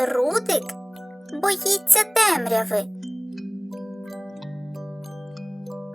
Рудик боїться темряви.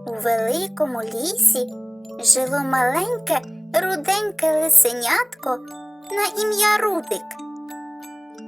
У великому лісі жило маленьке руденьке лисенятко на ім'я Рудик.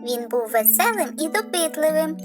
Він був веселим і допитливим,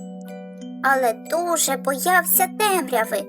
але дуже боявся темряви.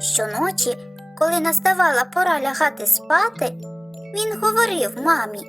Щоночі, коли наставала пора лягати спати, він говорив мамі.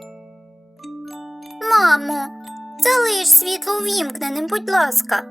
Мамо, залиш світло увімкненим, будь ласка.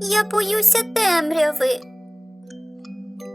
Я боюся темряви.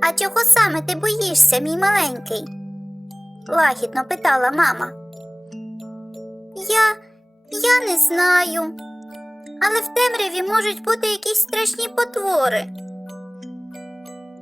А чого саме ти боїшся, мій маленький? лагідно питала мама. Я, я не знаю, але в темряві можуть бути якісь страшні потвори.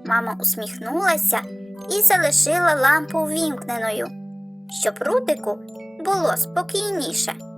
Мама усміхнулася і залишила лампу увімкненою, щоб Рудику було спокійніше.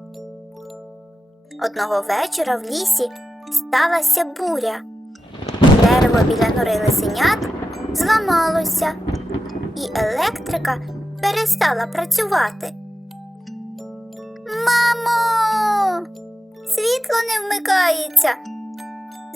Одного вечора в лісі сталася буря. Дерево біля нори лисенят зламалося, і електрика перестала працювати. Мамо, світло не вмикається,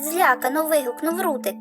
злякано вигукнув Рудик.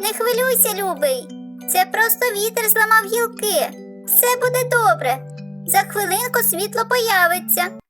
Не хвилюйся, любий. Це просто вітер зламав гілки. Все буде добре. За хвилинку світло появиться.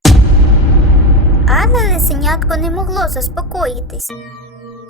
Але лисенятко не могло заспокоїтись.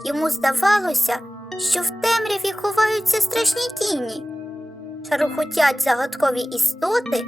Йому здавалося, що в темряві ховаються страшні тіні, рухотять загадкові істоти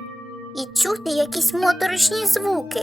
і чути якісь моторошні звуки.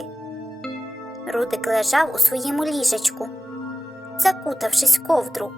Рудик лежав у своєму ліжечку, закутавшись в ковдру.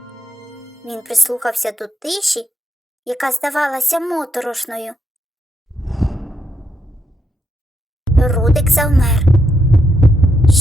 Він прислухався до тиші, яка здавалася моторошною. Рудик завмер.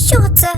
Що це?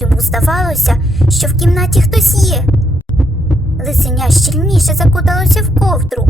Йому здавалося, що в кімнаті хтось є. Лисеня щільніше закуталося в ковдру,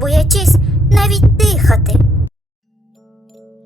боячись навіть дихати.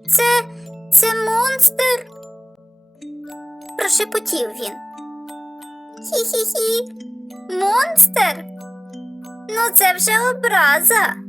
Це це монстр? прошепотів він. Хі-хі-хі, монстр? Ну, це вже образа.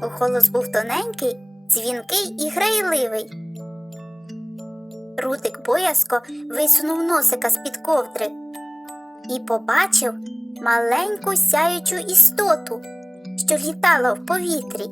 Голос був тоненький, дзвінкий і грайливий. Рудик боязко висунув носика з-під ковдри і побачив маленьку сяючу істоту, що літала в повітрі.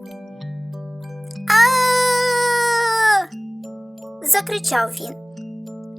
а закричав він.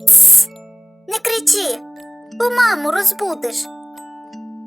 Тс, не кричи, бо маму розбудиш,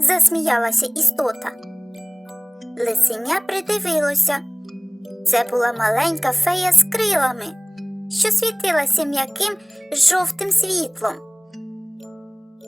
засміялася істота. Лисеня придивилося. Це була маленька фея з крилами, що світилася м'яким жовтим світлом.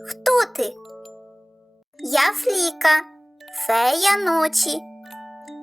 Хто ти? Я Фліка, фея ночі.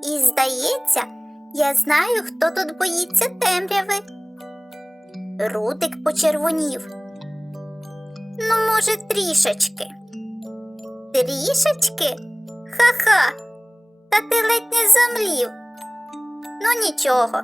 І, здається, я знаю, хто тут боїться темряви. Рудик почервонів. Ну, може, трішечки. Трішечки? Ха-ха. Зомлів. Ну нічого,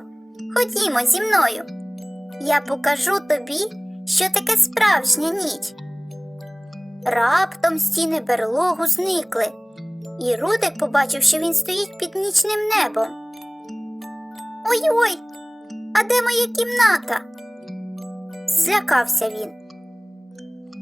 ходімо зі мною. Я покажу тобі, що таке справжня ніч. Раптом стіни берлогу зникли, і Рудик побачив, що він стоїть під нічним небом. Ой-ой, а де моя кімната? Злякався він.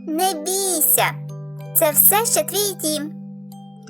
Не бійся, це все ще твій дім.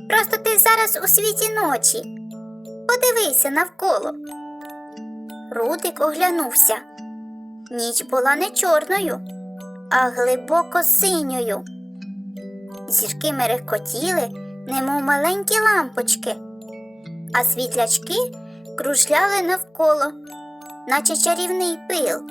Просто ти зараз у світі ночі. Подивися навколо. Рудик оглянувся. Ніч була не чорною, а глибоко синьою. Зірки мерехкотіли, немов маленькі лампочки, а світлячки кружляли навколо, наче чарівний пил.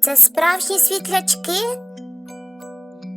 Це справжні світлячки?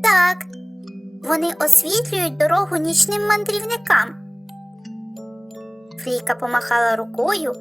Так, вони освітлюють дорогу нічним мандрівникам. Фліка помахала рукою,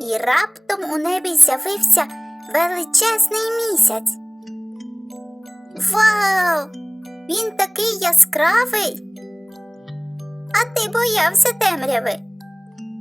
і раптом у небі з'явився величезний місяць. Вау! Він такий яскравий. А ти боявся темряви.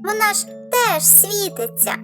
Вона ж теж світиться.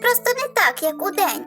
Просто не так, як удень.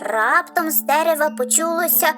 Раптом з дерева почулося.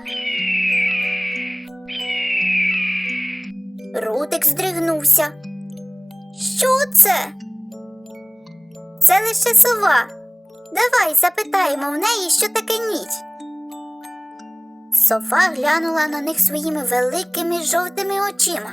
Рудик здригнувся. Що це? це лише сова. Давай запитаємо в неї, що таке ніч. Сова глянула на них своїми великими жовтими очима.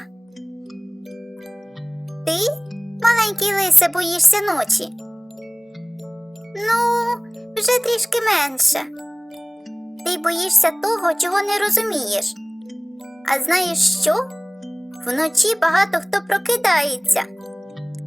Ти, маленький лисе, боїшся ночі? Ну, вже трішки менше. Ти боїшся того, чого не розумієш. А знаєш що? Вночі багато хто прокидається.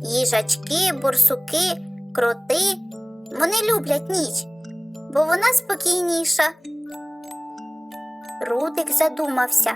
Їжачки, бурсуки, кроти. Вони люблять ніч, бо вона спокійніша. Рудик задумався.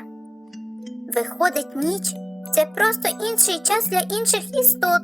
Виходить, ніч це просто інший час для інших істот.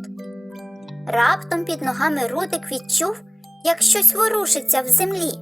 Раптом під ногами Рудик відчув, як щось ворушиться в землі.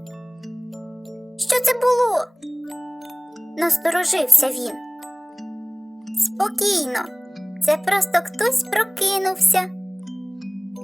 Що це було? Насторожився він. Спокійно, це просто хтось прокинувся.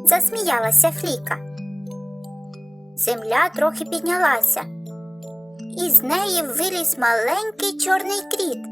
Засміялася Фліка. Земля трохи піднялася, і з неї виліз маленький чорний кріт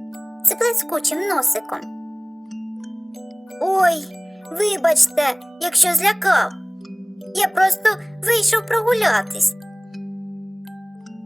з блискучим носиком. Ой, вибачте, якщо злякав. Я просто вийшов прогулятись.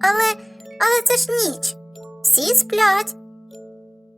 Але, але це ж ніч. Всі сплять.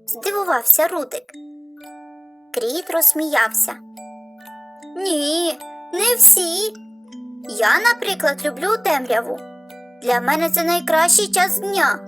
Здивувався Рудик. Кріт розсміявся. Ні, не всі. Я, наприклад, люблю темряву. Для мене це найкращий час дня.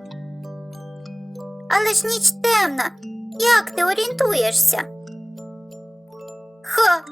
Але ж ніч темна. Як ти орієнтуєшся? Ха,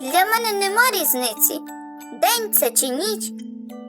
для мене нема різниці. День це чи ніч.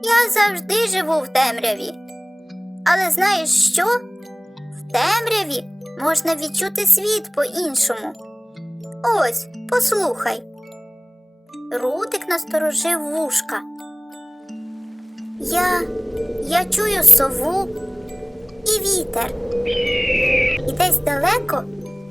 Я завжди живу в темряві. Але знаєш що? В темряві можна відчути світ по-іншому. Ось, послухай. Рудик насторожив вушка. Я, я чую сову і вітер. І десь далеко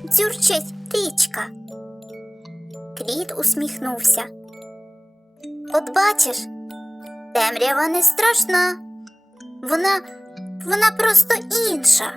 дзюрчить річка. Кріт усміхнувся. От бачиш, темрява не страшна. Вона, вона просто інша.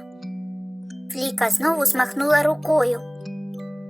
Фліка знову змахнула рукою.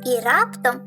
І раптом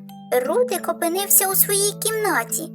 Рудик опинився у своїй кімнаті.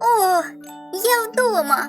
О, я вдома.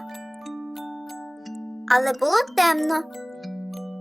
Але було темно.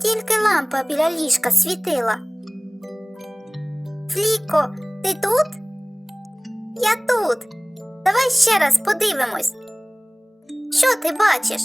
Тільки лампа біля ліжка світила. Фліко, ти тут? Я тут. Давай ще раз подивимось. Що ти бачиш?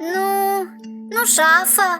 Ну, ну, шафа,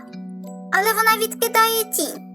але вона відкидає тінь.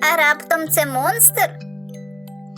А раптом це монстр?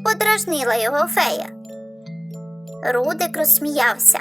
Подражнила його фея. Рудик розсміявся.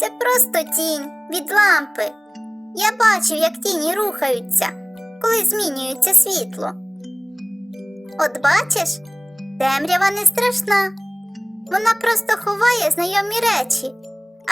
Це просто тінь від лампи. Я бачив, як тіні рухаються, коли змінюється світло. От бачиш, темрява не страшна. Вона просто ховає знайомі речі,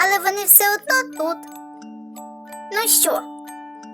але вони все одно тут. Ну що,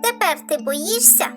тепер ти боїшся?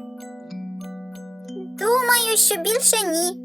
Думаю, що більше ні.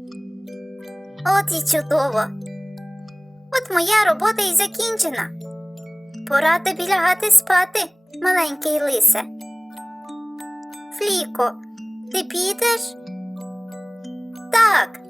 От і чудово. От моя робота і закінчена. Пора тобі лягати спати, маленький лисе. Фліко, ти підеш? Так.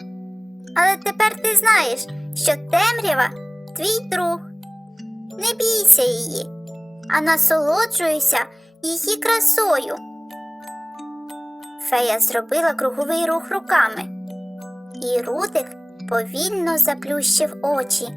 Але тепер ти знаєш, що темрява твій друг. Не бійся її, а насолоджуйся її красою. Фея зробила круговий рух руками, і Рудик повільно заплющив очі.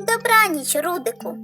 Добраніч, Рудику.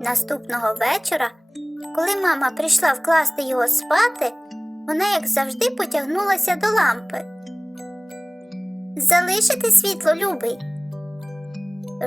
Наступного вечора, коли мама прийшла вкласти його спати, вона, як завжди, потягнулася до лампи. Залишити світло, любий.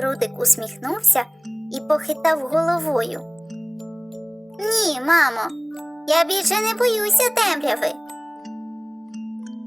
Рудик усміхнувся і похитав головою. Ні, мамо, я більше не боюся темряви.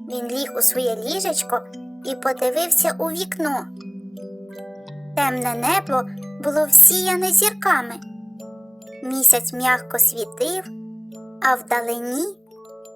Він ліг у своє ліжечко і подивився у вікно. Темне небо було всіяне зірками. Місяць м'яко світив, а вдалині,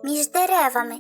між деревами,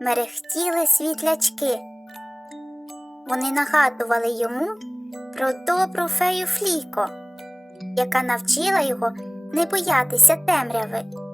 мерехтіли світлячки. Вони нагадували йому про добру фею Фліко, яка навчила його не боятися темряви.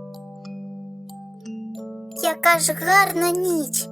Яка ж гарна ніч,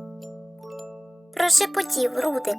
прошепотів Рудик.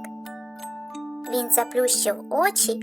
він заплющив очі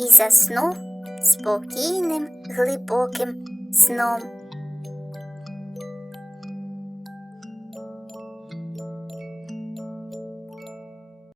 і заснув спокійним глибоким сном.